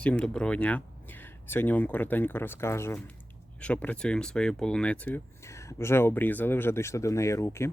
Всім доброго дня. Сьогодні вам коротенько розкажу, що працюємо своєю полуницею. Вже обрізали, вже дійшли до неї руки.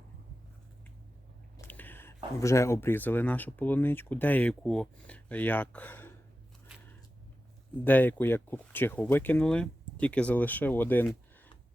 Вже обрізали нашу полуничку. Деяку як деяку як купчиху викинули, тільки залишив один,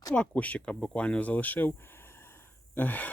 два кущика буквально залишив.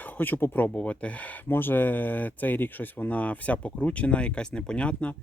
Хочу попробувати. Може цей рік щось вона вся покручена, якась непонятна.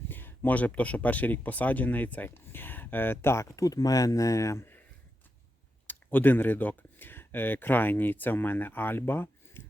Може, то, що перший рік посаджений і цей. Е, так, тут в мене один рядок. Е, крайній це в мене Альба,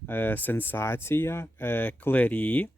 е, Сенсація, Клері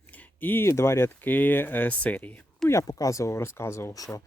і два рядки серії. Ну, я показував, розказував, що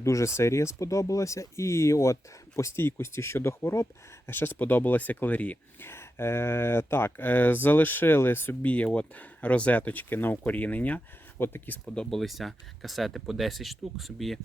дуже серія сподобалася. І от по стійкості щодо хвороб ще сподобалася Клері. Е, так, е, залишили собі от розеточки на укорінення. От такі сподобалися касети по 10 штук. Собі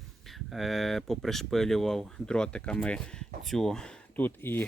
е, попришпилював дротиками цю тут і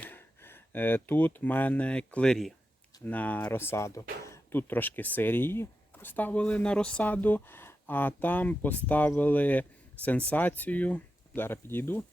е, тут в мене клері на розсаду. Тут трошки серії поставили на розсаду, а там поставили сенсацію. Зараз підійду.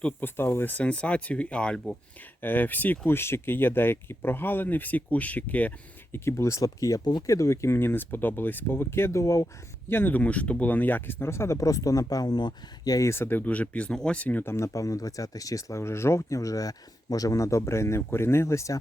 Тут поставили сенсацію і альбу. Е, Всі кущики є деякі прогалини, всі кущики, які були слабкі, я повикидував, які мені не сподобались, повикидував. Я не думаю, що то була неякісна розсада. Просто, напевно, я її садив дуже пізно осінню, там, напевно, 20 числа вже жовтня, вже може вона добре не вкорінилася.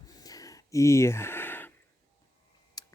І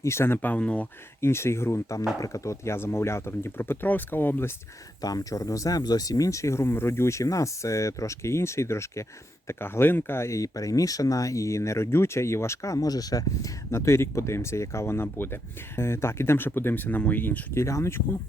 і ще, напевно, інший ґрунт. Там, наприклад, от я замовляв там Дніпропетровська область, там Чорнозем, зовсім інший ґрунт родючий. В нас е, трошки інший, трошки така глинка, і перемішана, і неродюча, і важка. Може ще на той рік подивимося, яка вона буде. Е, так, ідемо ще подивимося на мою іншу діляночку.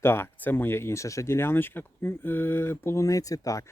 Так, це моя інша ще діляночка е, полуниці. Так,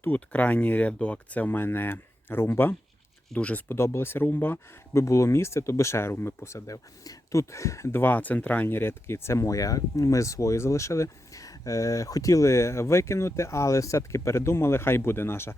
тут крайній рядок це в мене румба. Дуже сподобалася румба. Якби було місце, то би ще румби посадив. Тут два центральні рядки це моя. Ми свої залишили. Е, Хотіли викинути, але все-таки передумали, хай буде наша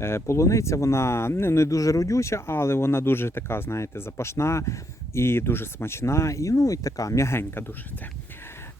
е, полуниця. Вона не, дуже родюча, але вона дуже така, знаєте, запашна і дуже смачна, і ну і така м'ягенька дуже.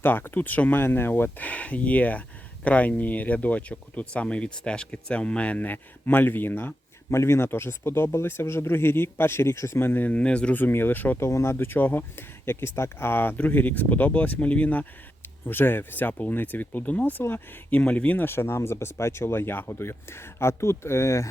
Так, тут що в мене от є крайній рядочок, тут саме від стежки, це в мене Мальвіна. Мальвіна теж сподобалася вже другий рік. Перший рік щось ми не, зрозуміли, що то вона до чого, якось так. А другий рік сподобалась Мальвіна. Вже вся полуниця відплодоносила, і Мальвіна ще нам забезпечувала ягодою. А тут е,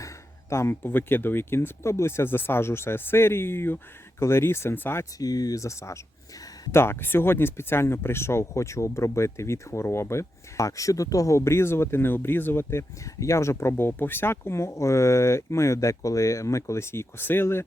там повикидав, які не сподобалися, засаджу все серією, клері, сенсацією засаджу. Так, сьогодні спеціально прийшов, хочу обробити від хвороби. Так, щодо того, обрізувати, не обрізувати, я вже пробував по всякому. Е, Ми деколи ми колись її косили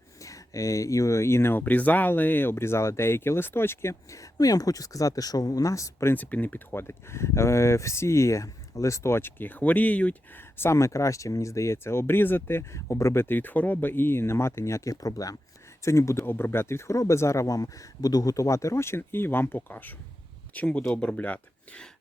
е, і, і не обрізали, обрізали деякі листочки. Ну, я вам хочу сказати, що у нас в принципі не підходить. Е, Всі листочки хворіють. Саме краще, мені здається, обрізати, обробити від хвороби і не мати ніяких проблем. Сьогодні буду обробляти від хвороби. Зараз вам буду готувати розчин і вам покажу. Чим буду обробляти?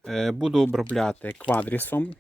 Е, Буду обробляти квадрісом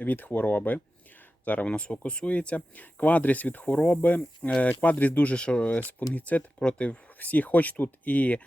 від хвороби. Зараз воно сфокусується. Квадріс від хвороби. Е, Квадріс дуже спунгіцид проти всіх, хоч тут і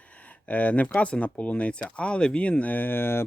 е, не вказана полуниця, але він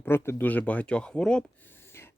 проти дуже багатьох хвороб.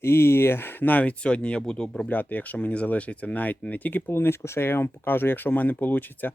І навіть сьогодні я буду обробляти, якщо мені залишиться навіть не тільки полуничку, що я вам покажу, якщо в мене вийде.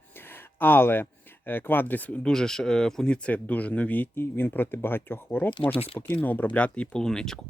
Але е, квадріс дуже е, фунгіцид дуже новітній, він проти багатьох хвороб, можна спокійно обробляти і полуничку.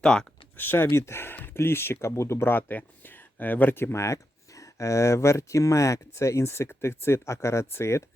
Так, ще від кліщика буду брати вертімек. Вертімек це інсектицид акарацид.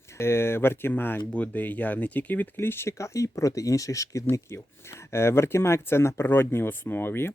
Вертімек буде я не тільки від кліщика, і проти інших шкідників. Вертімек це на природній основі.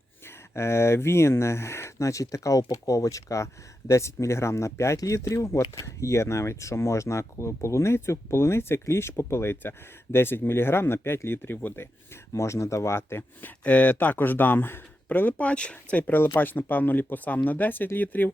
Е, Він, е, значить, така упаковочка 10 мг на 5 літрів. От є навіть, що можна полуницю, полуниця, кліщ, попелиця. 10 мг на 5 літрів води можна давати. Е, Також дам прилипач. Цей прилипач, напевно, ліпосам на 10 літрів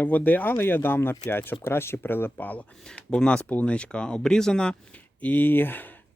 води, але я дам на 5, щоб краще прилипало. Бо в нас полуничка обрізана і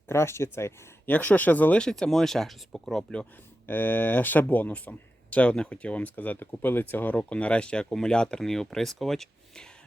краще цей. Якщо ще залишиться, може ще щось покроплю. Е, ще бонусом. Ще одне хотів вам сказати. Купили цього року нарешті акумуляторний оприскувач.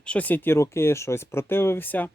Щось я ті роки щось противився.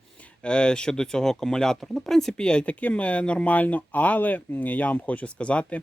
е, щодо цього акумулятора. Ну, в принципі, я і таким е, нормально, але я вам хочу сказати,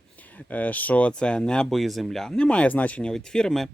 що це небо і земля. Немає значення від фірми.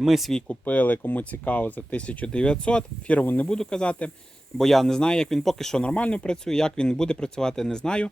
Ми свій купили, кому цікаво, за 1900. Фірму не буду казати, бо я не знаю, як він поки що нормально працює, як він буде працювати, не знаю.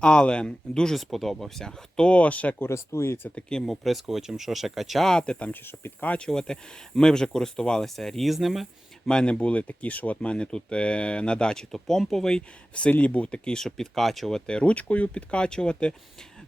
Але дуже сподобався. Хто ще користується таким оприскувачем, що ще качати там, чи що підкачувати. Ми вже користувалися різними. У мене були такі, що от мене тут е, на дачі то помповий. В селі був такий, що підкачувати, ручкою підкачувати.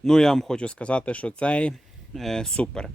Ну, я вам хочу сказати, що цей е, супер.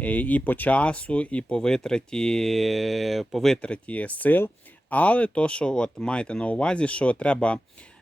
Е, І по часу, і по витраті, по витраті сил. Але то, що от маєте на увазі, що треба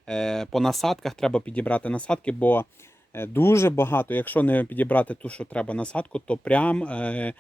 е, по насадках, треба підібрати насадки, бо е, дуже багато, якщо не підібрати ту, що треба насадку, то прям е,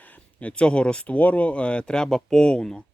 цього розтвору треба повно.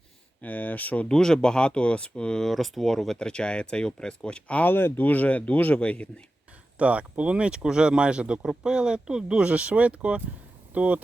Що дуже багато розтвору витрачає цей оприскувач, але дуже дуже вигідний. Так, полуничку вже майже докрупили. Тут дуже швидко. Тут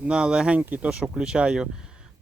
на легенький, то що включаю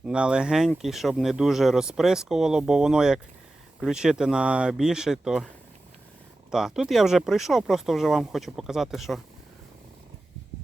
на легенький, щоб не дуже розприскувало, бо воно як включити на більший, то. Так, тут я вже прийшов, просто вже вам хочу показати, що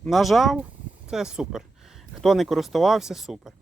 нажав, це супер. Хто не користувався, супер.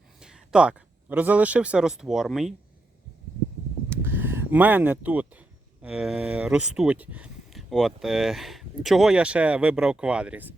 Так, залишився роствор мій. У мене тут е, ростуть. От, е, чого я ще вибрав квадріс?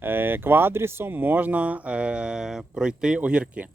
Е, квадрісом можна е, пройти огірки.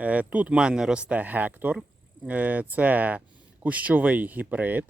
Е, тут в мене росте гектор, е, це кущовий гібрид,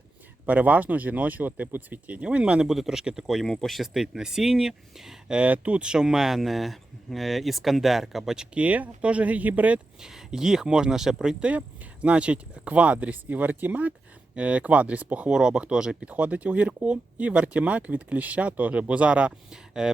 переважно жіночого типу цвітіння. Він в мене буде трошки такого йому пощастить на сіні. Е, тут ще в мене е, іскандер кабачки, теж гібрид. Їх можна ще пройти. Значить, квадріс і вартімек. Е, Квадріс по хворобах теж підходить у гірку, і вертімек від кліща теж, бо зараз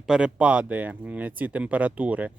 перепади ці температури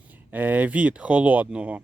від холодного.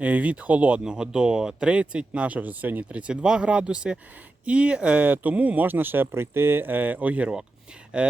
Е, Від холодного до 30, наше вже сьогодні 32 градуси, і е, тому можна ще пройти е, огірок.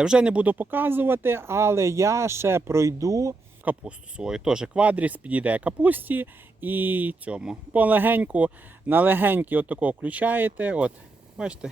Вже не буду показувати, але я ще пройду капусту свою. Теж квадріс підійде капусті і цьому. Полегеньку, на легенький от такого включаєте. От, бачите,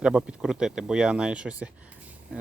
треба підкрутити, бо я навіть щось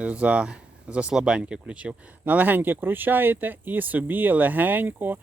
за, за слабеньке включив. На легеньке кручаєте і собі легенько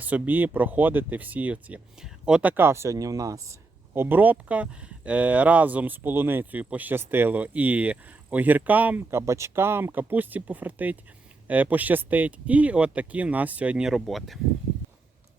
собі проходити всі ці. Отака сьогодні в нас обробка. Е, Разом з полуницею пощастило і огіркам, кабачкам, капусті пофартить, е, пощастить. І от такі в нас сьогодні роботи.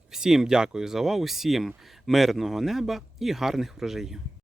Всім дякую за увагу, всім мирного неба і гарних врожаїв.